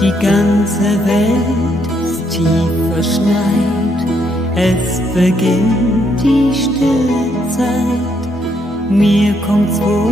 Die ganze Welt ist tief verschneit, es beginnt die stille Zeit. Mir kommt's vor,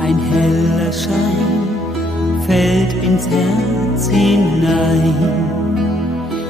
ein heller Schein fällt ins Herz hinein.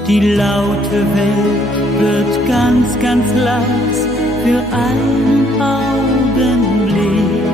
Die laute Welt wird ganz, ganz leis für einen Augenblick.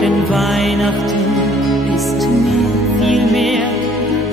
Denn Weihnachten ist mir viel mehr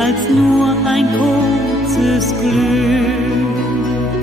als nur ein kurzes Glück.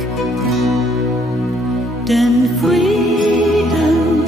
Denn Frieden,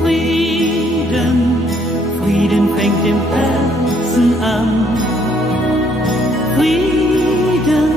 Frieden, Frieden fängt im Herzen an. Frieden,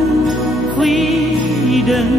Frieden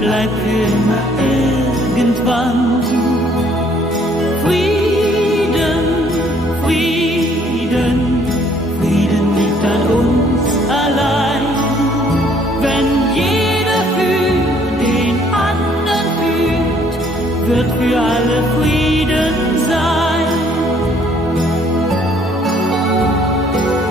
bleibt für immer wird für alle Frieden sein.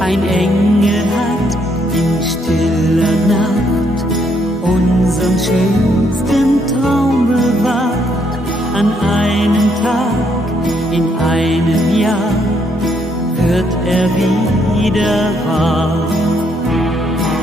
Ein Engel hat in stiller Nacht unseren schönsten Traum bewacht. An einem Tag in einem Jahr wird er wieder wahr.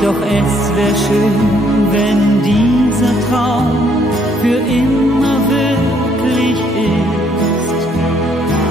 Doch es wäre schön, wenn dieser Traum für immer wirklich ist,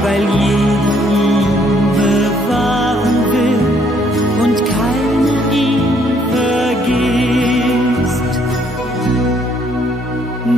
weil jeder ihn bewahren will und keiner ihn vergisst.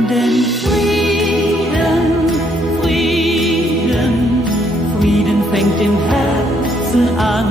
Denn Frieden, Frieden, Frieden fängt im Herzen an.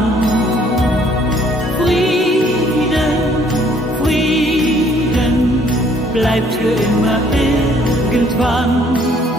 Bleibt für immer irgendwann.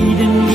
Frieden